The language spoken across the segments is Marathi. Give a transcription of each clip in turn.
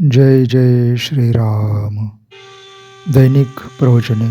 जय जय श्रीराम. दैनिक प्रवचने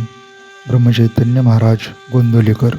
ब्रह्मचैतन्य महाराज गोंदोलीकर.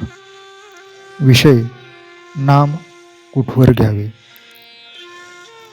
विषय नाम कुठवर घ्यावे?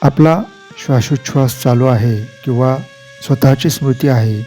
आपला श्वासोच्छ्वास चालू आहे किंवा स्वतःची स्मृती आहे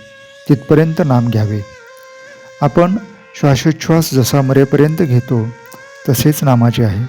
तिथपर्यंत नाम घ्यावे. आपण श्वासोच्छ्वास जसा मरेपर्यंत घेतो तसेच नामाचे आहे.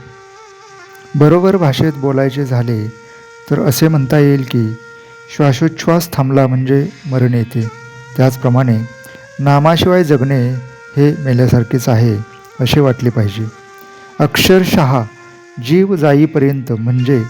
बरोबर भाषेत बोलायचे झाले तर असे म्हणता येईल की श्वासोच्छ्वास थांबला म्हणजे मरण येते. त्याचप्रमाणे नामाशिवाय जगणे हे मेल्यासारखेच आहे असे वाटले पाहिजे. अक्षरशः जीव जाईपर्यंत म्हणजे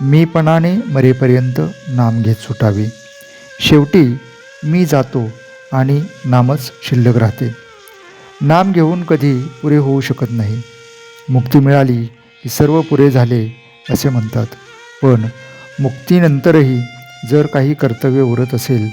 मीपणाने मरेपर्यंत नाम घेत सुटावे. शेवटी मी जातो आणि नामच शिल्लक राहते. नाम घेऊन कधी पुरे होऊ शकत नाही. मुक्ती मिळाली की सर्व पुरे झाले असे म्हणतात. पण मुक्तीनंतरही जर काही कर्तव्य उरत असेल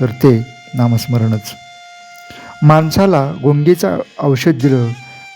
तर ते नामस्मरणच. माणसाला गुंगीचं औषध दिलं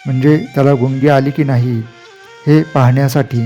म्हणजे त्याला गुंगी आली की नाही हे पाहण्यासाठी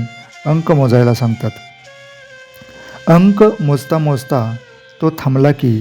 अंक मोजायला सांगतात. अंक मोजता मोजता तो थांबला की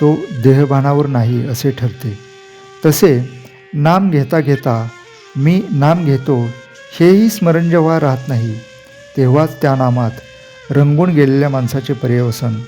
तो देहभानावर नाही असे ठरते. तसे नाम घेता घेता मी नाम घेतो हेही स्मरण जेव्हा राहत नाही तेव्हाच त्या नामात रंगून गेलेल्या माणसाचे पर्यवसन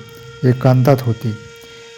एकांतात होते.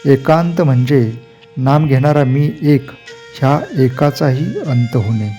एकांत म्हणजे नाम घेणारा मी एक ह्या एकाचाही अंत होणे.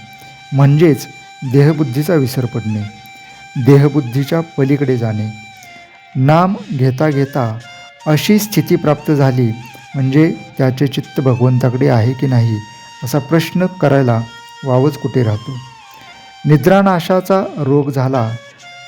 म्हणजेच देहबुद्धीचा विसर पडणे. देहबुद्धीच्या पलीकडे जाणे. नाम घेता घेता अशी स्थिती प्राप्त झाली म्हणजे त्याचे चित्त भगवंताकडे आहे की नाही असा प्रश्न करायला वावच कुठे राहतो? निद्रानाशाचा रोग झाला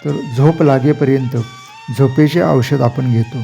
तर झोप लागेपर्यंत झोपेचे औषध आपण घेतो.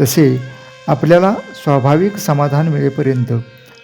तसे आपल्याला स्वाभाविक समाधान मिळेपर्यंत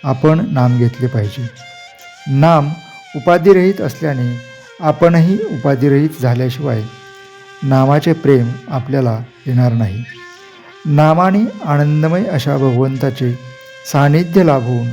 आपण नाम घेतले पाहिजे. नाम उपाधिरहित असल्याने आपणही उपाधिरहित झाल्याशिवाय नामाचे प्रेम आपल्याला येणार नाही. नामाने आनंदमय अशा भगवंताचे सान्निध्य लाभून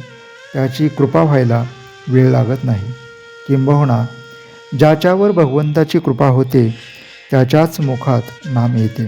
त्याची कृपा व्हायला वेळ लागत नाही. किंबहुना ज्याच्यावर भगवंताची कृपा होते त्याच्याच मुखात नाम येते.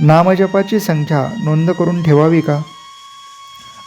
नामजपाची संख्या नोंद करून ठेवावी का?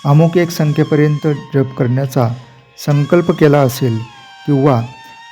अमुक एक संख्येपर्यंत जप करण्याचा संकल्प केला असेल किंवा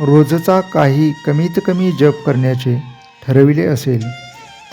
रोजचा काही कमीत कमी जप करण्याचे ठरविले असेल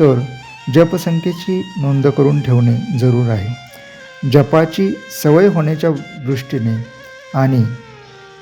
तर जपसंख्येची नोंद करून ठेवणे जरूर आहे. जपाची सवय होण्याच्या दृष्टीने आणि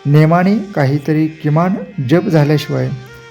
नेमाने काहीतरी किमान जप झाल्याशिवाय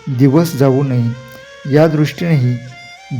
दिवस जाऊ नये या दृष्टीनेही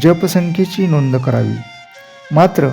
जपसंख्येची नोंद करावी. मात्र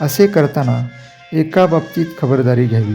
असे करताना एका बाबतीत खबरदारी घ्यावी.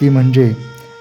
ती म्हणजे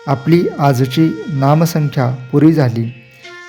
आपली आजची नामसंख्या पुरी झाली.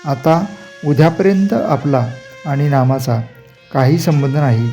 आता उद्यापर्यंत आपला आणि नामाचा काही संबंध नाही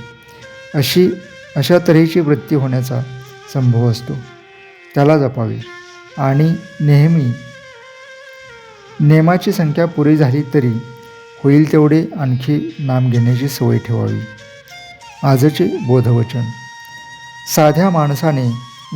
अशी अशा तऱ्हेची वृत्ती होण्याचा संभव असतो. त्याला जपावे. आणि नेहमी नेमाची संख्या पुरी झाली तरी होईल तेवढे आणखी नाम घेण्याची सवय ठेवावी. आजचे बोधवचन. साध्या माणसाने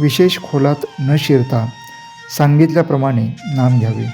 विशेष खोलात न शिरता सांगितल्याप्रमाणे नाम घ्यावे.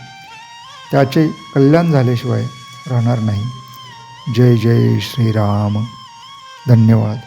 त्याचे कल्याण झाल्याशिवाय राहणार नाही. जय जय श्रीराम. धन्यवाद.